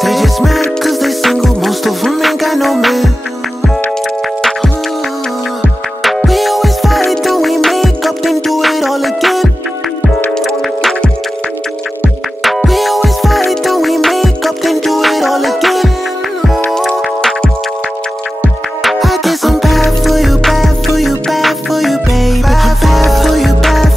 They just met.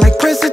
like Christmas.